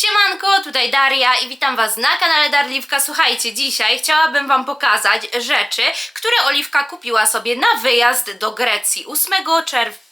Siemanko, tutaj Daria i witam Was na kanale Darliwka. Słuchajcie, dzisiaj chciałabym Wam pokazać rzeczy, które Oliwka kupiła sobie na wyjazd do Grecji 8 czerwca.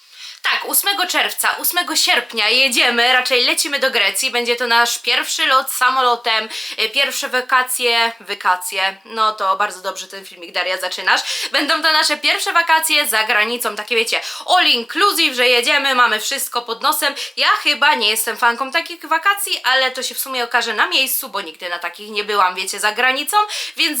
Tak, 8 czerwca, 8 sierpnia jedziemy, raczej lecimy do Grecji. Będzie to nasz pierwszy lot samolotem, y, pierwsze wakacje, wakacje. No to bardzo dobrze ten filmik Daria zaczynasz. Będą to nasze pierwsze wakacje za granicą, takie wiecie, all inclusive, że jedziemy, mamy wszystko pod nosem. Ja chyba nie jestem fanką takich wakacji, ale to się w sumie okaże na miejscu, bo nigdy na takich nie byłam, wiecie, za granicą, więc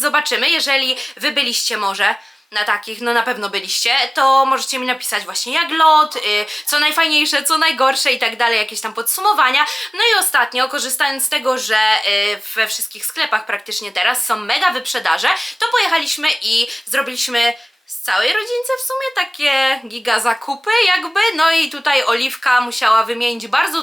zobaczymy, jeżeli wy byliście może na takich, no na pewno byliście, to możecie mi napisać właśnie jak lot, y, co najfajniejsze, co najgorsze i tak dalej, jakieś tam podsumowania. No i ostatnio, korzystając z tego, że y, we wszystkich sklepach praktycznie teraz są mega wyprzedaże, to pojechaliśmy i zrobiliśmy z całej rodzince w sumie takie giga zakupy jakby, no i tutaj Oliwka musiała wymienić bardzo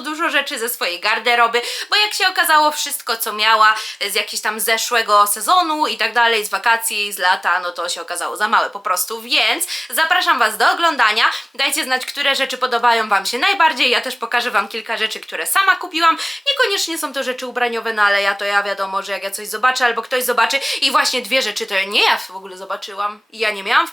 dużo rzeczy ze swojej garderoby, bo jak się okazało wszystko co miała z jakiegoś tam zeszłego sezonu i tak dalej, z wakacji, z lata, no to się okazało za małe po prostu, więc zapraszam Was do oglądania, dajcie znać, które rzeczy podobają Wam się najbardziej, ja też pokażę Wam kilka rzeczy, które sama kupiłam, niekoniecznie są to rzeczy ubraniowe, no ale ja to ja wiadomo, że jak ja coś zobaczę albo ktoś zobaczy i właśnie dwie rzeczy to nie ja w ogóle zobaczyłam i ja nie miałam w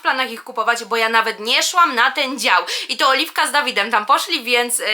planach ich kupować, bo ja nawet nie szłam na ten dział. I to Oliwka z Dawidem tam poszli, więc y,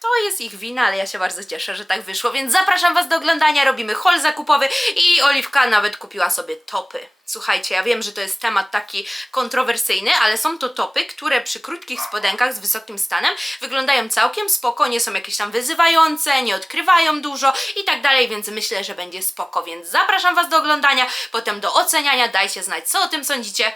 to jest ich wina, ale ja się bardzo cieszę, że tak wyszło, więc zapraszam Was do oglądania, robimy haul zakupowy i Oliwka nawet kupiła sobie topy. Słuchajcie, ja wiem, że to jest temat taki kontrowersyjny, ale są to topy, które przy krótkich spodenkach z wysokim stanem wyglądają całkiem spoko, nie są jakieś tam wyzywające, nie odkrywają dużo i tak dalej, więc myślę, że będzie spoko, więc zapraszam Was do oglądania, potem do oceniania, dajcie znać, co o tym sądzicie,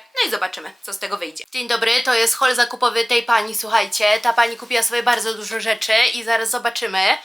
no i zobaczymy, co z tego wyjdzie. Dzień dobry, to jest haul zakupowy tej pani, słuchajcie, ta pani kupiła sobie bardzo dużo rzeczy i zaraz zobaczymy,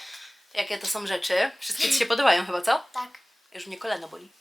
jakie to są rzeczy. Wszystkie Ci się podobają chyba, co? Tak. Już mnie kolano boli.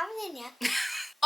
A mnie nie.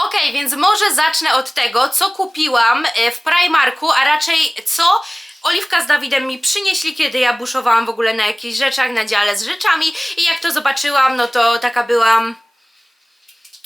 Okej, więc może zacznę od tego, co kupiłam e, w Primarku, a raczej co Oliwka z Dawidem mi przynieśli, kiedy ja buszowałam w ogóle na jakichś rzeczach, na dziale z rzeczami i jak to zobaczyłam, no to taka byłam...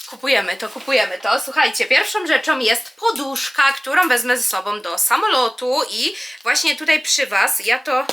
Kupujemy to, kupujemy to. Słuchajcie, pierwszą rzeczą jest poduszka, którą wezmę ze sobą do samolotu i właśnie tutaj przy Was ja to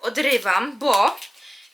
odrywam, bo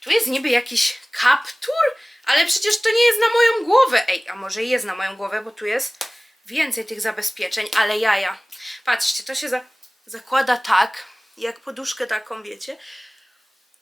tu jest niby jakiś kaptur, ale przecież to nie jest na moją głowę. Ej, a może jest na moją głowę, bo tu jest więcej tych zabezpieczeń, ale jaja. Patrzcie, to się za zakłada tak, jak poduszkę taką, wiecie.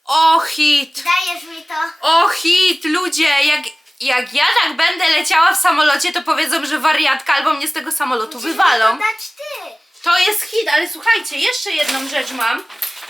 O hit! Dajesz mi to. O hit, ludzie, jak, jak ja tak będę leciała w samolocie, to powiedzą, że wariatka albo mnie z tego samolotu Musisz wywalą. mi to dać ty. To jest hit, ale słuchajcie, jeszcze jedną rzecz mam.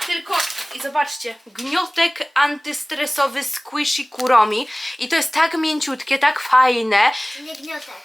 Tylko, i zobaczcie, gniotek antystresowy Squishy Kuromi. I to jest tak mięciutkie, tak fajne. Nie gniotek.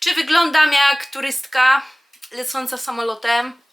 Czy wyglądam jak turystka lecąca samolotem?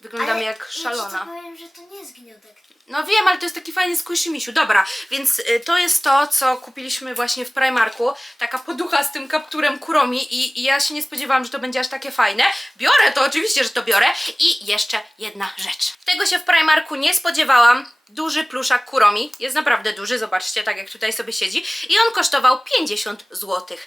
Wyglądam Ale jak Ja ci szalona. to powiem, że to nie jest gniotek. No wiem, ale to jest taki fajny squishy misiu. Dobra, więc y, to jest to, co kupiliśmy właśnie w Primarku. Taka poducha z tym kapturem kuromi i, i ja się nie spodziewałam, że to będzie aż takie fajne. Biorę to, oczywiście, że to biorę. I jeszcze jedna rzecz. Tego się w Primarku nie spodziewałam. Duży pluszak kuromi. Jest naprawdę duży, zobaczcie, tak jak tutaj sobie siedzi. I on kosztował 50 zł.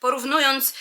Porównując y,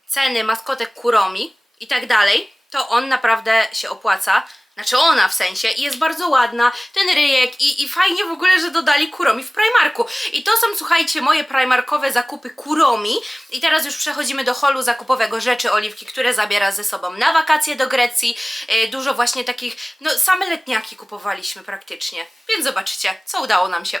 ceny maskotek kuromi i tak dalej, to on naprawdę się opłaca. Znaczy ona w sensie i jest bardzo ładna, ten ryjek i, i fajnie w ogóle, że dodali Kuromi w Primarku. I to są, słuchajcie, moje Primarkowe zakupy Kuromi. I teraz już przechodzimy do holu zakupowego rzeczy Oliwki, które zabiera ze sobą na wakacje do Grecji. E, dużo właśnie takich, no same letniaki kupowaliśmy praktycznie. Więc zobaczcie, co udało nam się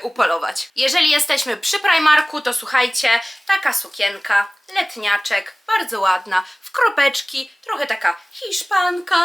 upolować. Jeżeli jesteśmy przy Primarku, to słuchajcie, taka sukienka, letniaczek, bardzo ładna, w kropeczki, trochę taka hiszpanka.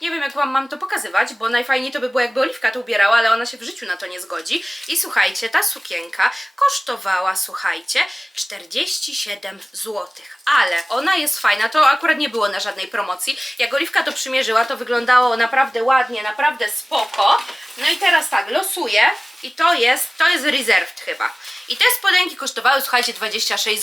Nie wiem, jak wam mam to pokazywać, bo najfajniej to by było, jakby Oliwka to ubierała, ale ona się w życiu na to nie zgodzi. I słuchajcie, ta sukienka kosztowała, słuchajcie, 47 zł. Ale ona jest fajna, to akurat nie było na żadnej promocji. Jak Oliwka to przymierzyła, to wyglądało naprawdę ładnie, naprawdę spoko. No i teraz tak, losuję i to jest, to jest reserved chyba. I te spodenki kosztowały, słuchajcie, 26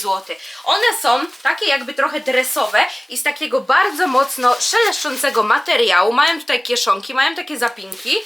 zł. One są takie jakby trochę dresowe i z takiego bardzo mocno szeleszczącego materiału. Mają tutaj kieszonki, mają takie zapinki.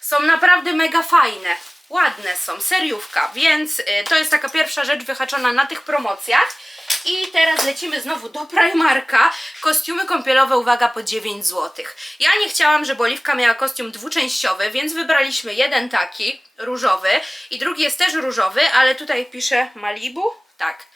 Są naprawdę mega fajne. Ładne są, seriówka, więc y, to jest taka pierwsza rzecz wyhaczona na tych promocjach. I teraz lecimy znowu do Primarka. Kostiumy kąpielowe, uwaga, po 9 zł. Ja nie chciałam, żeby Oliwka miała kostium dwuczęściowy, więc wybraliśmy jeden taki, różowy, i drugi jest też różowy, ale tutaj pisze Malibu, tak.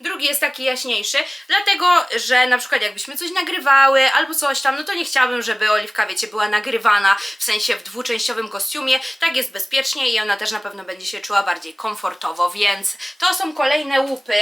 Drugi jest taki jaśniejszy, dlatego, że na przykład jakbyśmy coś nagrywały albo coś tam, no to nie chciałabym, żeby Oliwka, wiecie, była nagrywana w sensie w dwuczęściowym kostiumie. Tak jest bezpiecznie i ona też na pewno będzie się czuła bardziej komfortowo, więc to są kolejne łupy.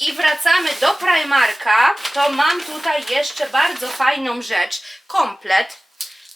I wracamy do Primarka. To mam tutaj jeszcze bardzo fajną rzecz. Komplet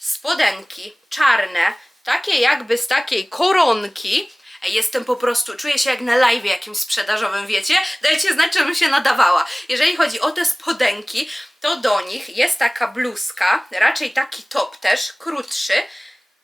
spodenki czarne, takie jakby z takiej koronki. Jestem po prostu, czuję się jak na live jakimś sprzedażowym, wiecie? Dajcie znać, żebym się nadawała. Jeżeli chodzi o te spodenki, to do nich jest taka bluzka, raczej taki top też, krótszy,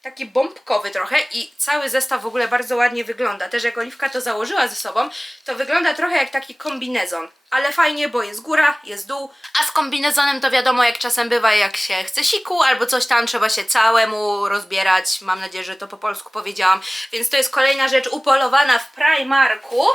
taki bombkowy trochę i cały zestaw w ogóle bardzo ładnie wygląda. Też jak Oliwka to założyła ze sobą, to wygląda trochę jak taki kombinezon. Ale fajnie, bo jest góra, jest dół. A z kombinezonem to wiadomo, jak czasem bywa, jak się chce siku albo coś tam, trzeba się całemu rozbierać. Mam nadzieję, że to po polsku powiedziałam. Więc to jest kolejna rzecz upolowana w Primarku.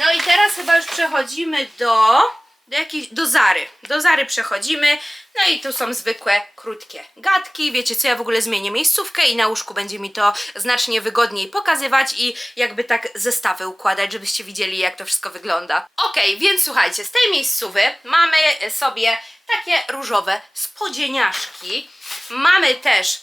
No i teraz chyba już przechodzimy do do jakiejś, do Zary. Do Zary przechodzimy. No i tu są zwykłe, krótkie gadki. Wiecie co, ja w ogóle zmienię miejscówkę i na łóżku będzie mi to znacznie wygodniej pokazywać i jakby tak zestawy układać, żebyście widzieli jak to wszystko wygląda. Okej, więc słuchajcie, z tej miejscówy mamy sobie takie różowe spodzieniaszki. Mamy też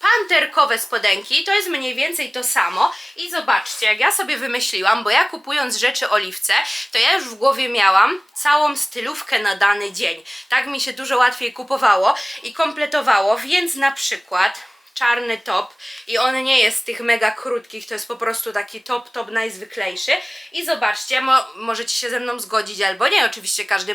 panterkowe spodenki, to jest mniej więcej to samo. I zobaczcie, jak ja sobie wymyśliłam, bo ja kupując rzeczy Oliwce, to ja już w głowie miałam całą stylówkę na dany dzień. Tak mi się dużo łatwiej kupowało i kompletowało, więc na przykład czarny top i on nie jest tych mega krótkich, to jest po prostu taki top, top najzwyklejszy. I zobaczcie, mo możecie się ze mną zgodzić albo nie, oczywiście każdy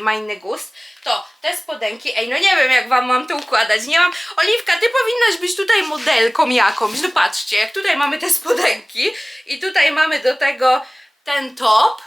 ma inny gust, to te spodenki, ej no nie wiem jak wam mam to układać, nie mam, Oliwka ty powinnaś być tutaj modelką jakąś, no patrzcie, jak tutaj mamy te spodenki i tutaj mamy do tego ten top,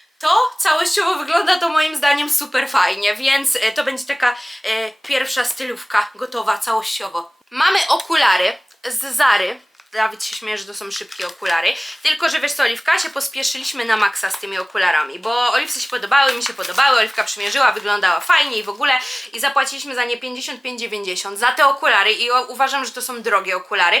to całościowo wygląda to moim zdaniem super fajnie, więc e, to będzie taka e, pierwsza stylówka gotowa całościowo. Mamy okulary z Zary. Dawid się śmieje, że to są szybkie okulary. Tylko, że wiesz co, Oliwka, się pospieszyliśmy na maksa z tymi okularami, bo Oliwce się podobały, mi się podobały, Oliwka przymierzyła, wyglądała fajnie i w ogóle i zapłaciliśmy za nie 55,90 za te okulary i uważam, że to są drogie okulary,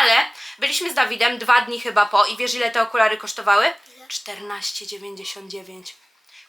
ale byliśmy z Dawidem dwa dni chyba po i wiesz ile te okulary kosztowały? 14,99.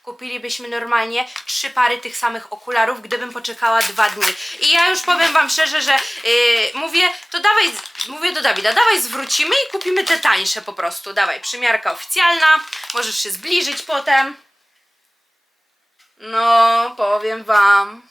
Kupilibyśmy normalnie trzy pary tych samych okularów, gdybym poczekała dwa dni. I ja już powiem wam szczerze, że yy, mówię, to dawaj, mówię do Dawida, dawaj zwrócimy i kupimy te tańsze po prostu. Dawaj, przymiarka oficjalna, możesz się zbliżyć potem. No, powiem wam.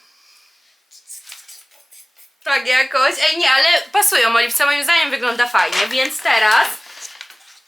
Tak jakoś. Ej, nie, ale pasują. Oliwca moim zdaniem wygląda fajnie, więc teraz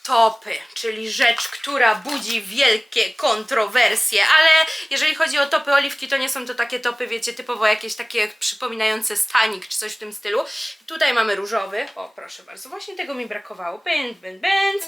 topy, czyli rzecz, która budzi wielkie kontrowersje, ale jeżeli chodzi o topy oliwki, to nie są to takie topy, wiecie, typowo jakieś takie przypominające stanik czy coś w tym stylu. Tutaj mamy różowy, o proszę bardzo, właśnie tego mi brakowało, będ, będ, będ.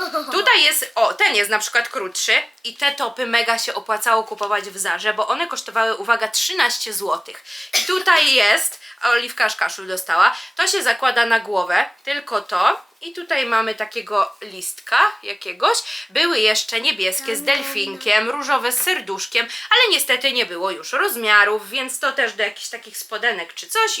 No. Tutaj jest, o, ten jest na przykład krótszy i te topy mega się opłacało kupować w Zarze, bo one kosztowały, uwaga, 13 zł. I tutaj jest, a Oliwka aż kaszul dostała, to się zakłada na głowę, tylko to. I tutaj mamy takiego listka jakiegoś. Były jeszcze niebieskie z delfinkiem, różowe z serduszkiem, ale niestety nie było już rozmiarów, więc to też do jakichś takich spodenek czy coś.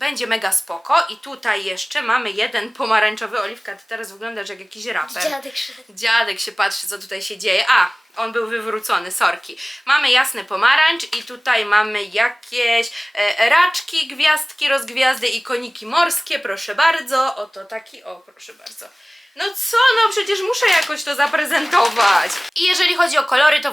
Będzie mega spoko. I tutaj jeszcze mamy jeden pomarańczowy. Oliwka, ty teraz wyglądasz jak jakiś raper. Dziadek szedł. Dziadek się patrzy, co tutaj się dzieje. A, on był wywrócony, sorki. Mamy jasny pomarańcz i tutaj mamy jakieś e, raczki, gwiazdki, rozgwiazdy i koniki morskie, proszę bardzo. Oto taki, o proszę bardzo. No co, no przecież muszę jakoś to zaprezentować. I jeżeli chodzi o kolory, to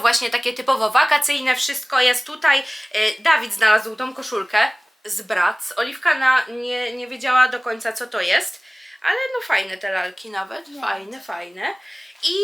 właśnie takie typowo wakacyjne wszystko jest tutaj. E, Dawid znalazł tą koszulkę z Brac. Oliwka na, nie, nie wiedziała do końca, co to jest. Ale no fajne te lalki nawet, fajne, fajne. I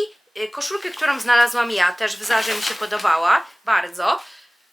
koszulkę, którą znalazłam ja, też w Zarze mi się podobała, bardzo.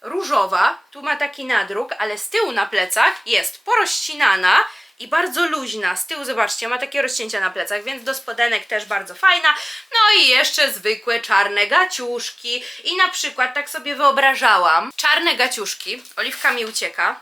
Różowa, tu ma taki nadruk, ale z tyłu na plecach jest porozcinana i bardzo luźna. Z tyłu, zobaczcie, ma takie rozcięcia na plecach, więc do spodenek też bardzo fajna. No i jeszcze zwykłe czarne gaciuszki. I na przykład tak sobie wyobrażałam, czarne gaciuszki, oliwka mi ucieka,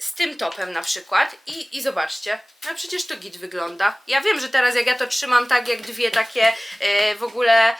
z tym topem na przykład i, i zobaczcie, no przecież to git wygląda. Ja wiem, że teraz jak ja to trzymam tak jak dwie takie e, w ogóle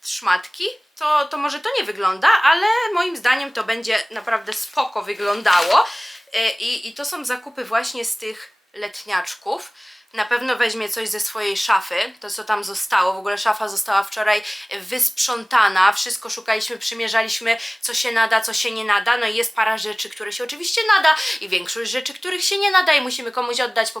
szmatki, to, to może to nie wygląda, ale moim zdaniem to będzie naprawdę spoko wyglądało. E, I, I to są zakupy właśnie z tych letniaczków. Na pewno weźmie coś ze swojej szafy, to co tam zostało. W ogóle szafa została wczoraj wysprzątana. Wszystko szukaliśmy, przymierzaliśmy, co się nada, co się nie nada. No i jest parę rzeczy, które się oczywiście nada i większość rzeczy, których się nie nada i musimy komuś oddać po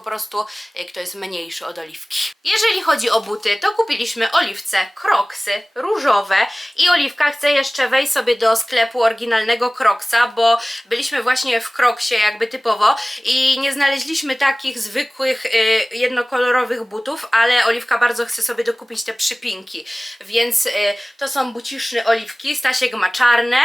prostu, e, kto jest mniejszy od oliwki. Jeżeli chodzi o buty, to kupiliśmy oliwce kroksy różowe i oliwka chce jeszcze wejść sobie do sklepu oryginalnego kroksa, bo byliśmy właśnie w kroksie jakby typowo i nie znaleźliśmy takich zwykłych y, jednokolorowych butów, ale oliwka bardzo chce sobie dokupić te przypinki, więc y, to są buciszny oliwki, Stasiek ma czarne,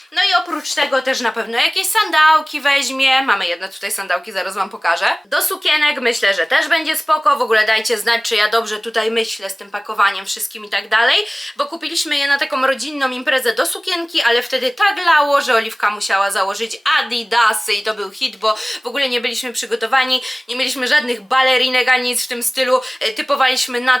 no i oprócz tego też na pewno jakieś sandałki weźmie, mamy jedne tutaj sandałki, zaraz wam pokażę. Do sukienek myślę, że też będzie spoko, w ogóle dajcie znać, czy ja dobrze tutaj myślę z tym pakowaniem wszystkim i tak dalej, bo kupiliśmy je na taką rodzinną imprezę do sukienki, ale wtedy tak lało, że Oliwka musiała założyć adidasy i to był hit, bo w ogóle nie byliśmy przygotowani, nie mieliśmy żadnych balerinek nic w tym stylu, e, typowaliśmy na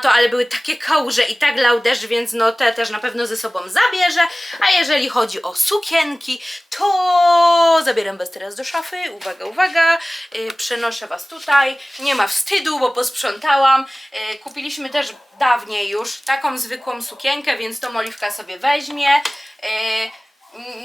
to, ale były takie kałuże i tak lał deszcz, więc no te też na pewno ze sobą zabierze, a jeżeli chodzi o sukienki, to zabieram was teraz do szafy, uwaga, uwaga, e, przenoszę was tutaj, nie ma wstydu, bo posprzątałam, E, kupiliśmy też dawniej już taką zwykłą sukienkę, więc tą Oliwka sobie weźmie,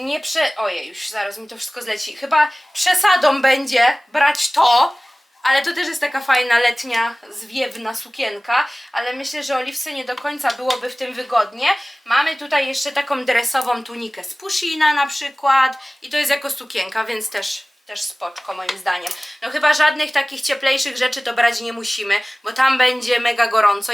nie prze... Ojej, już zaraz mi to wszystko zleci. Chyba przesadą będzie brać to, ale to też jest taka fajna letnia, zwiewna sukienka, ale myślę, że Oliwce nie do końca byłoby w tym wygodnie. Mamy tutaj jeszcze taką dresową tunikę z Pushina na przykład i to jest jako sukienka, więc też też spoczko moim zdaniem. No chyba żadnych takich cieplejszych rzeczy to brać nie musimy, bo tam będzie mega gorąco.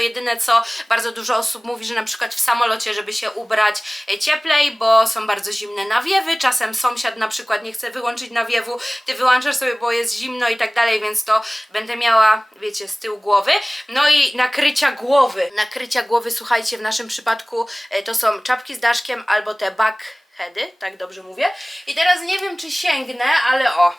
Jedyne co bardzo dużo osób mówi, że na przykład w samolocie, żeby się ubrać e, cieplej, bo są bardzo zimne nawiewy. Czasem sąsiad na przykład nie chce wyłączyć nawiewu, ty wyłączasz sobie, bo jest zimno i tak dalej, więc to będę miała, wiecie, z tyłu głowy. No i nakrycia głowy. Nakrycia głowy, słuchajcie, w naszym przypadku e, to są czapki z daszkiem albo te back heady, tak dobrze mówię. I teraz nie wiem, czy sięgnę, ale o.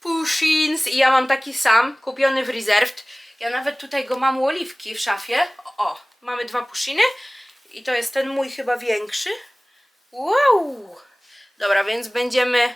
Pushins i ja mam taki sam, kupiony w Reserved. Ja nawet tutaj go mam u Oliwki w szafie. O, mamy dwa pushiny i to jest ten mój chyba większy. Wow! Dobra, więc będziemy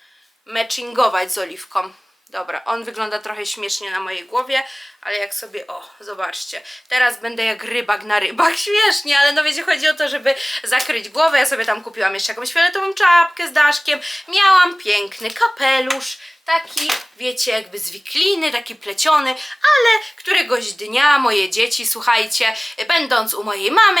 matchingować z Oliwką. Dobra, on wygląda trochę śmiesznie na mojej głowie, ale jak sobie, o, zobaczcie, teraz będę jak rybak na rybach, śmiesznie, ale no wiecie, chodzi o to, żeby zakryć głowę, ja sobie tam kupiłam jeszcze jakąś fioletową czapkę z daszkiem, miałam piękny kapelusz, taki, wiecie, jakby z wikliny, taki pleciony, ale któregoś dnia moje dzieci, słuchajcie, będąc u mojej mamy,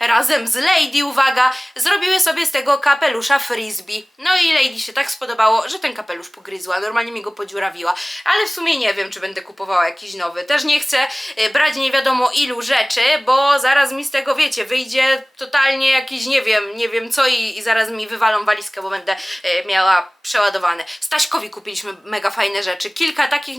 razem z Lady, uwaga, zrobiły sobie z tego kapelusza frisbee. No i Lady się tak spodobało, że ten kapelusz pogryzła, normalnie mi go podziurawiła, ale w sumie nie wiem, czy będę kupowała jakiś nowy. Też nie chcę e, brać nie wiadomo ilu rzeczy, bo zaraz mi z tego, wiecie, wyjdzie totalnie jakiś, nie wiem, nie wiem co i, i zaraz mi wywalą walizkę, bo będę e, miała przeładowane. Staśkowi kupiliśmy mega fajne rzeczy. Kilka takich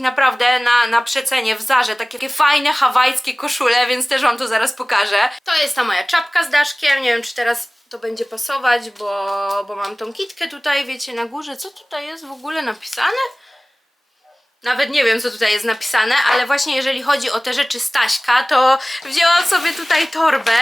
naprawdę na, na przecenie w Zarze. Takie fajne hawajskie koszule, więc też wam to zaraz pokażę. To jest ta moja czapka z daszkiem. Nie wiem, czy teraz to będzie pasować, bo, bo mam tą kitkę tutaj, wiecie, na górze. Co tutaj jest w ogóle napisane? Nawet nie wiem, co tutaj jest napisane, ale właśnie jeżeli chodzi o te rzeczy Staśka, to wzięłam sobie tutaj torbę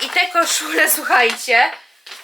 i te koszule, słuchajcie,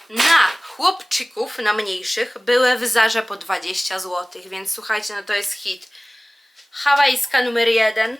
na chłopczyków, na mniejszych, były w Zarze po 20 zł, więc słuchajcie, no to jest hit. Hawajska numer jeden,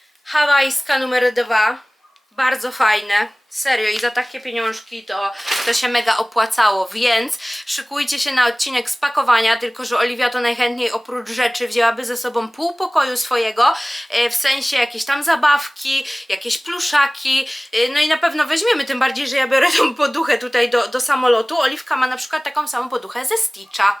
hawajska numer dwa, bardzo fajne, serio i za takie pieniążki to, to się mega opłacało, więc szykujcie się na odcinek spakowania, tylko że Oliwia to najchętniej oprócz rzeczy wzięłaby ze sobą pół pokoju swojego, e, w sensie jakieś tam zabawki, jakieś pluszaki, e, no i na pewno weźmiemy, tym bardziej, że ja biorę tą poduchę tutaj do, do samolotu, Oliwka ma na przykład taką samą poduchę ze Stitcha,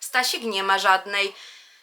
Stasiek nie ma żadnej,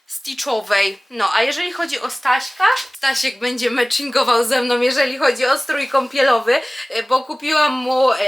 stitchowej. No, a jeżeli chodzi o Staśka, Stasiek będzie matchingował ze mną, jeżeli chodzi o strój kąpielowy, e, bo kupiłam mu e,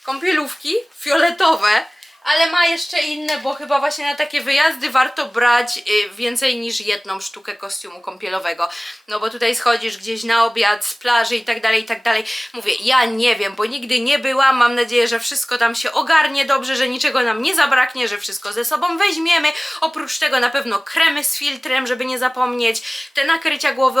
kąpielówki fioletowe ale ma jeszcze inne, bo chyba właśnie na takie wyjazdy warto brać y, więcej niż jedną sztukę kostiumu kąpielowego. No bo tutaj schodzisz gdzieś na obiad z plaży i tak dalej, i tak dalej. Mówię, ja nie wiem, bo nigdy nie byłam. Mam nadzieję, że wszystko tam się ogarnie dobrze, że niczego nam nie zabraknie, że wszystko ze sobą weźmiemy. Oprócz tego na pewno kremy z filtrem, żeby nie zapomnieć, te nakrycia głowy,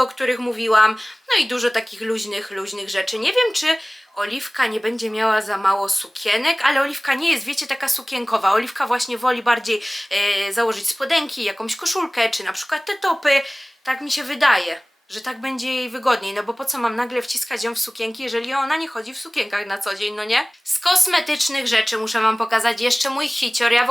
o których mówiłam, no i dużo takich luźnych, luźnych rzeczy. Nie wiem, czy Oliwka nie będzie miała za mało sukienek, ale Oliwka nie jest, wiecie, taka sukienkowa. Oliwka właśnie woli bardziej e, założyć spodenki, jakąś koszulkę, czy na przykład te topy. Tak mi się wydaje, że tak będzie jej wygodniej. No bo po co mam nagle wciskać ją w sukienki, jeżeli ona nie chodzi w sukienkach na co dzień, no nie? Z kosmetycznych rzeczy muszę wam pokazać jeszcze mój hicior. Ja w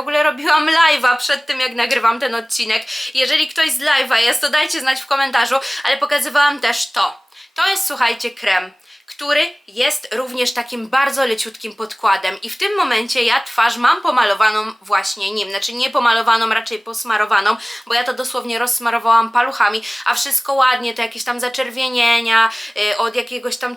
ogóle robiłam live'a przed tym, jak nagrywam ten odcinek. Jeżeli ktoś z live'a jest, to dajcie znać w komentarzu, ale pokazywałam też to. To jest, słuchajcie, krem który jest również takim bardzo leciutkim podkładem. I w tym momencie ja twarz mam pomalowaną właśnie nim, znaczy nie pomalowaną, raczej posmarowaną, bo ja to dosłownie rozsmarowałam paluchami, a wszystko ładnie, te jakieś tam zaczerwienienia y, od jakiegoś tam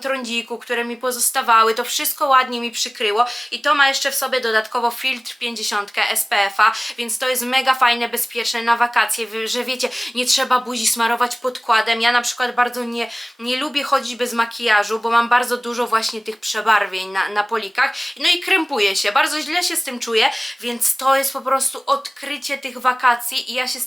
trądziku, które mi pozostawały, to wszystko ładnie mi przykryło. I to ma jeszcze w sobie dodatkowo filtr 50 SPF-a, więc to jest mega fajne, bezpieczne na wakacje, że wiecie, nie trzeba buzi smarować podkładem, ja na przykład bardzo nie, nie lubię chodzić bez makijażu, bo mam bardzo dużo właśnie tych przebarwień na, na polikach, no i krępuję się, bardzo źle się z tym czuję, więc to jest po prostu odkrycie tych wakacji i ja się z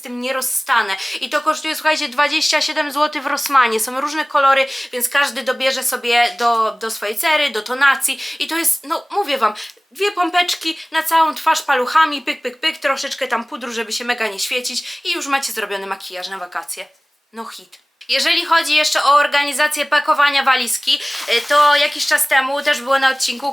tym nie rozstanę. I to kosztuje, słuchajcie, 27 zł w Rossmanie, są różne kolory, więc każdy dobierze sobie do, do swojej cery, do tonacji i to jest, no mówię wam, dwie pompeczki na całą twarz paluchami, pyk, pyk, pyk, troszeczkę tam pudru, żeby się mega nie świecić i już macie zrobiony makijaż na wakacje. No hit. Jeżeli chodzi jeszcze o organizację pakowania walizki, y, to jakiś czas temu też było na odcinku,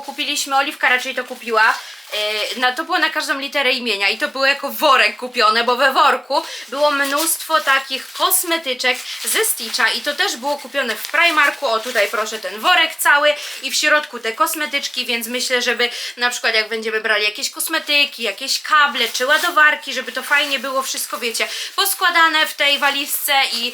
kupiliśmy, Oliwka raczej to kupiła, y, no to było na każdą literę imienia i to było jako worek kupione, bo we worku było mnóstwo takich kosmetyczek ze Stitcha i to też było kupione w Primarku, o tutaj proszę ten worek cały i w środku te kosmetyczki, więc myślę, żeby na przykład jak będziemy brali jakieś kosmetyki, jakieś kable czy ładowarki, żeby to fajnie było wszystko, wiecie, poskładane w tej walizce i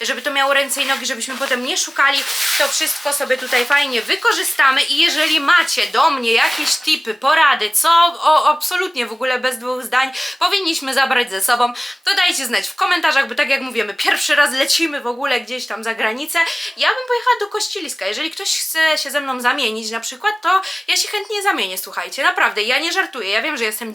żeby to miało ręce i nogi, żebyśmy potem nie szukali, to wszystko sobie tutaj fajnie wykorzystamy i jeżeli macie do mnie jakieś tipy, porady, co o, absolutnie w ogóle bez dwóch zdań powinniśmy zabrać ze sobą, to dajcie znać w komentarzach, bo tak jak mówimy, pierwszy raz lecimy w ogóle gdzieś tam za granicę. Ja bym pojechała do Kościeliska. Jeżeli ktoś chce się ze mną zamienić na przykład, to ja się chętnie zamienię, słuchajcie, naprawdę, ja nie żartuję, ja wiem, że jestem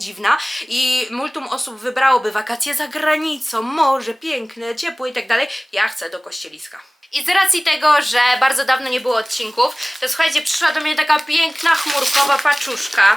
dziwna i multum osób wybrałoby wakacje za granicą, morze, piękne, ciepłe i tak dalej. Ja chcę do Kościeliska. I z racji tego, że bardzo dawno nie było odcinków, to słuchajcie, przyszła do mnie taka piękna chmurkowa paczuszka.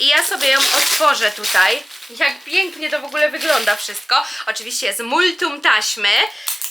I ja sobie ją otworzę tutaj. Jak pięknie to w ogóle wygląda wszystko. Oczywiście jest multum taśmy,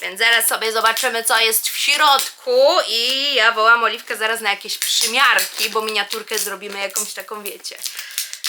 więc zaraz sobie zobaczymy, co jest w środku. I ja wołam Oliwkę zaraz na jakieś przymiarki, bo miniaturkę zrobimy jakąś taką, wiecie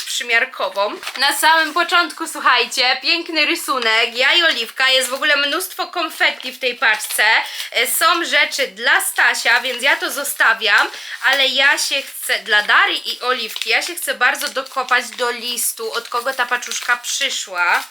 przymiarkową. Na samym początku, słuchajcie, piękny rysunek, ja i Oliwka, jest w ogóle mnóstwo konfetti w tej paczce. E, Są rzeczy dla Stasia, więc ja to zostawiam, ale ja się chcę, dla Darii i Oliwki, ja się chcę bardzo dokopać do listu, od kogo ta paczuszka przyszła.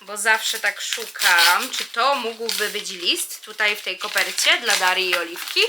Bo zawsze tak szukam, czy to mógłby być list tutaj w tej kopercie dla Darii i Oliwki.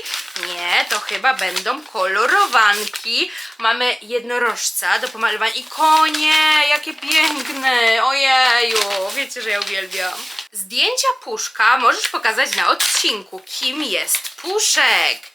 Nie, to chyba będą kolorowanki. Mamy jednorożca do pomalowania i konie, jakie piękne, ojeju, wiecie, że ja uwielbiam. Zdjęcia Puszka możesz pokazać na odcinku, kim jest Puszek.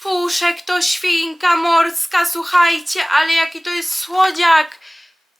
Puszek to świnka morska, słuchajcie, ale jaki to jest słodziak.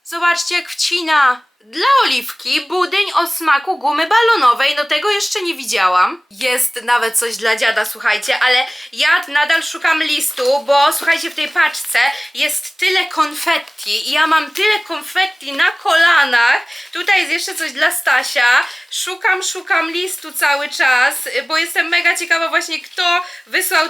Zobaczcie jak wcina. Dla Oliwki budyń o smaku gumy balonowej, no tego jeszcze nie widziałam. Jest nawet coś dla dziada, słuchajcie, ale ja nadal szukam listu, bo słuchajcie, w tej paczce jest tyle konfetti i ja mam tyle konfetti na kolanach. Tutaj jest jeszcze coś dla Stasia. Szukam, szukam listu cały czas, bo jestem mega ciekawa właśnie kto wysłał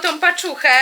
tą paczuchę.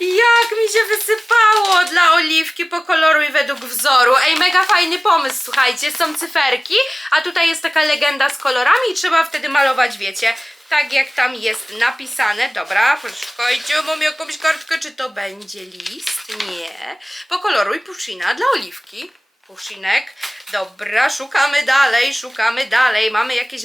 Jak mi się wysypało dla Oliwki po koloru i według wzoru. Ej, mega fajny pomysł, słuchajcie. Są cyferki, a tutaj jest taka legenda z kolorami i trzeba wtedy malować, wiecie, tak jak tam jest napisane. Dobra, poczekajcie, mam jakąś kartkę, czy to będzie list? Nie. Pokoloruj puszina dla Oliwki. Puszinek. Dobra, szukamy dalej, szukamy dalej. Mamy jakieś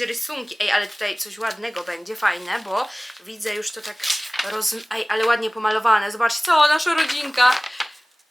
rysunki. Ej, ale tutaj coś ładnego będzie, fajne, bo widzę już to tak roz... Ej, ale ładnie pomalowane. Zobaczcie, co, nasza rodzinka.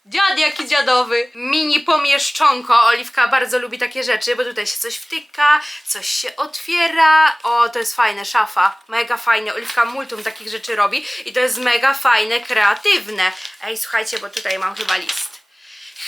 Dziad jaki dziadowy. Mini pomieszczonko. Oliwka bardzo lubi takie rzeczy, bo tutaj się coś wtyka, coś się otwiera. O, to jest fajne, szafa. Mega fajne. Oliwka multum takich rzeczy robi i to jest mega fajne, kreatywne. Ej, słuchajcie, bo tutaj mam chyba list.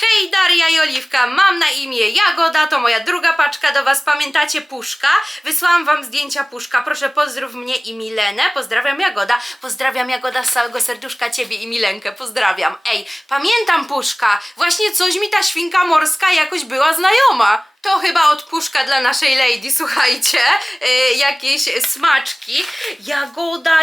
Hej Daria i Oliwka, mam na imię Jagoda, to moja druga paczka do Was. Pamiętacie Puszka? Wysłałam Wam zdjęcia Puszka. Proszę pozdrów mnie i Milenę. Pozdrawiam Jagoda. Pozdrawiam Jagoda z całego serduszka Ciebie i Milenkę. Pozdrawiam. Ej, pamiętam Puszka. Właśnie coś mi ta świnka morska jakoś była znajoma. To chyba od puszka dla naszej lady, słuchajcie. Yy, jakieś smaczki. Jagoda,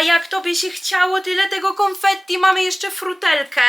jak tobie się chciało, tyle tego konfetti. Mamy jeszcze frutelkę.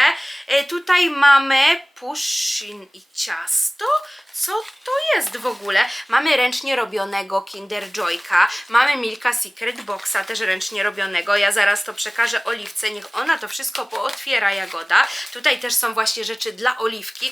Yy, tutaj mamy puszin i ciasto. Co to jest w ogóle? Mamy ręcznie robionego Kinder Joyka, mamy Milka Secret Boxa też ręcznie robionego. Ja zaraz to przekażę Oliwce, niech ona to wszystko pootwiera Jagoda. Tutaj też są właśnie rzeczy dla Oliwki,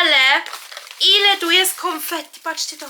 ale ile tu jest konfetti? Patrzcie to.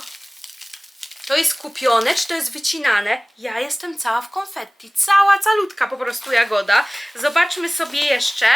To jest kupione, czy to jest wycinane? Ja jestem cała w konfetti. Cała, calutka po prostu jagoda. Zobaczmy sobie jeszcze,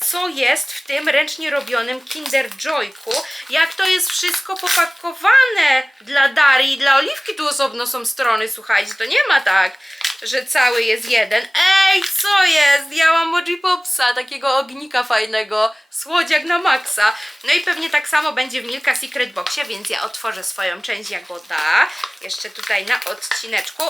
co jest w tym ręcznie robionym Kinder Joyku. Jak to jest wszystko popakowane dla Darii i dla Oliwki. Tu osobno są strony, słuchajcie. To nie ma tak, że cały jest jeden. Ej, co jest? Ja mam Moji Popsa, takiego ognika fajnego. Słodziak na maksa. No i pewnie tak samo będzie w Milka Secret Boxie, więc ja otworzę swoją część jagoda. Jeszcze tutaj na odcineczku.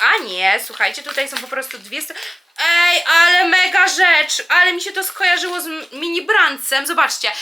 A nie, słuchajcie, tutaj są po prostu dwie strony. Ej, ale mega rzecz! Ale mi się to skojarzyło z mini brancem. Zobaczcie,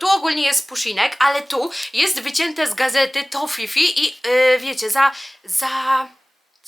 tu, ogólnie jest puszinek, ale tu jest wycięte z gazety to Fifi i yy, wiecie, za, za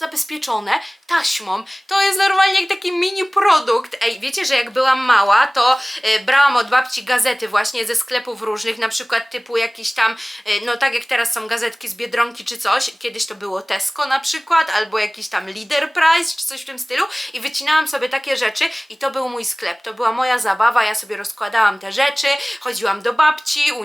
zabezpieczone taśmą. To jest normalnie taki mini produkt. Ej, wiecie, że jak byłam mała, to y, brałam od babci gazety właśnie ze sklepów różnych, na przykład typu jakiś tam, y, no tak jak teraz są gazetki z Biedronki czy coś, kiedyś to było Tesco na przykład, albo jakiś tam Leader Price czy coś w tym stylu i wycinałam sobie takie rzeczy i to był mój sklep, to była moja zabawa, ja sobie rozkładałam te rzeczy, chodziłam do babci, u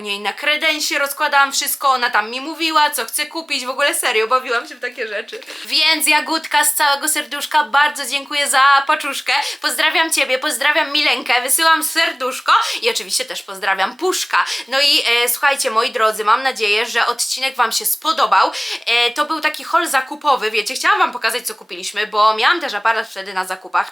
niej na kredensie rozkładałam wszystko, ona tam mi mówiła, co chce kupić, w ogóle serio, bawiłam się w takie rzeczy. Więc Jagódka z całego serduszka, bardzo dziękuję za paczuszkę, pozdrawiam Ciebie, pozdrawiam Milenkę, wysyłam serduszko i oczywiście też pozdrawiam Puszka. No i e, słuchajcie, moi drodzy, mam nadzieję, że odcinek Wam się spodobał. E, to był taki haul zakupowy, wiecie, chciałam Wam pokazać, co kupiliśmy, bo miałam też aparat wtedy na zakupach,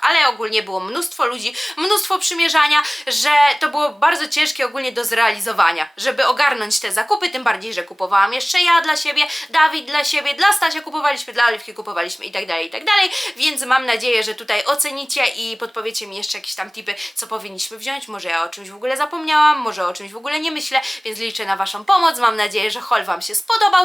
ale ogólnie było mnóstwo ludzi, mnóstwo przymierzania, że to było bardzo ciężkie ogólnie do zrealizowania, żeby ogarnąć te zakupy, tym bardziej, że kupowałam jeszcze ja dla siebie, Dawid dla siebie, dla Stasia kupowaliśmy, dla Oliwki kupowaliśmy i tak dalej, i tak dalej, więc mam nadzieję, że tutaj ocenicie i podpowiecie mi jeszcze jakieś tam tipy, co powinniśmy wziąć, może ja o czymś w ogóle zapomniałam, może o czymś w ogóle nie myślę, więc liczę na Waszą pomoc, mam nadzieję, że haul Wam się spodobał,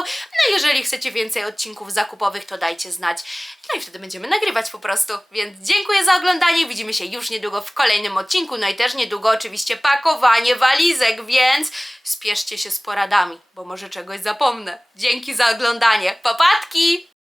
no jeżeli chcecie więcej odcinków zakupowych, to dajcie znać, no i wtedy będziemy nagrywać po prostu, więc dziękuję za oglądanie, widzimy się już niedługo w kolejnym odcinku, no i też niedługo oczywiście pakowanie walizek, więc spieszcie się z poradami, bo może czegoś zapomnę. Dzięki za oglądanie, papatki!